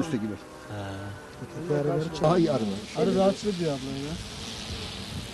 Üsttekiler. Ay arılar. Arı rahatsız ediyor ablayı ya.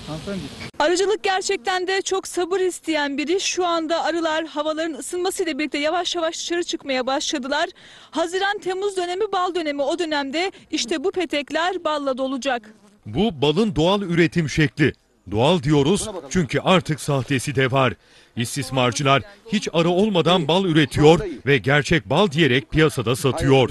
Hanımefendi. Arıcılık gerçekten de çok sabır isteyen bir iş. Şu anda arılar havaların ısınmasıyla birlikte yavaş yavaş dışarı çıkmaya başladılar. Haziran-Temmuz dönemi bal dönemi. O dönemde işte bu petekler balla dolacak. Bu balın doğal üretim şekli. Doğal diyoruz çünkü artık sahtesi de var. İstismarcılar hiç arı olmadan bal üretiyor ve gerçek bal diyerek piyasada satıyor.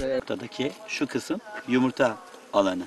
Ortadaki şu kısım yumurta alanı.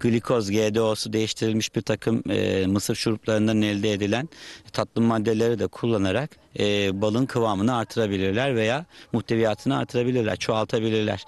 Glikoz, GDO'su değiştirilmiş bir takım e, mısır şuruplarından elde edilen tatlı maddeleri de kullanarak e, balın kıvamını artırabilirler veya muhteviyatını artırabilirler, çoğaltabilirler.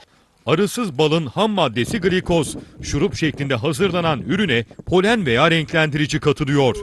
Arısız balın ham maddesi glikoz. Şurup şeklinde hazırlanan ürüne polen veya renklendirici katılıyor.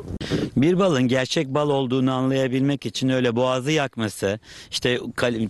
Bir balın gerçek bal olduğunu anlayabilmek için öyle boğazı yakması, işte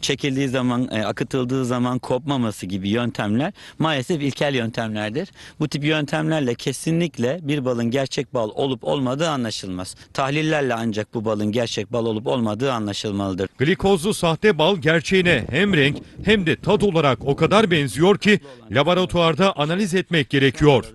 çekildiği zaman, e, akıtıldığı zaman kopmaması gibi yöntemler maalesef ilkel yöntemlerdir. Bu tip yöntemlerle kesinlikle bir balın gerçek bal olup olmadığı anlaşılmaz. Tahlillerle ancak bu balın gerçek bal olup olmadığı anlaşılmalıdır. Glikozlu sahte bal gerçeğine hem renk hem de tat olarak o kadar benziyor ki laboratuvarda analiz etmek gerekiyor.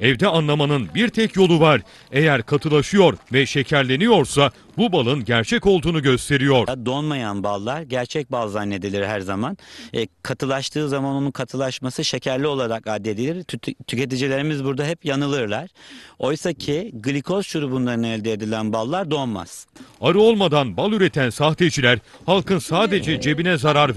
Evde anlamanın bir tek yolu var. Eğer katılaşıyor ve şekerleniyorsa bu balın gerçek olduğunu gösteriyor. Donmayan ballar gerçek bal zannedilir her zaman. E, katılaştığı zaman onun katılaşması şekerli olarak addedilir. Tü- tüketicilerimiz burada hep yanılırlar. Oysa ki glikoz şurubundan elde edilen ballar donmaz. Arı olmadan bal üreten sahteciler halkın sadece cebine zarar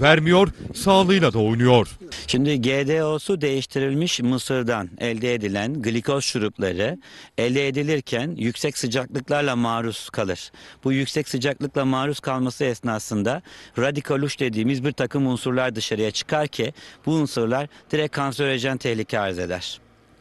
vermiyor, sağlığıyla da oynuyor. Şimdi GDO'su değiştirilmiş mısırdan elde edilen glikoz şurupları elde edilirken yüksek sıcaklıklarla maruz kalır. Bu yüksek sıcaklıkla maruz kalması esnasında radikal dediğimiz bir takım unsurlar dışarıya çıkar ki bu unsurlar direkt kanserojen tehlike arz eder.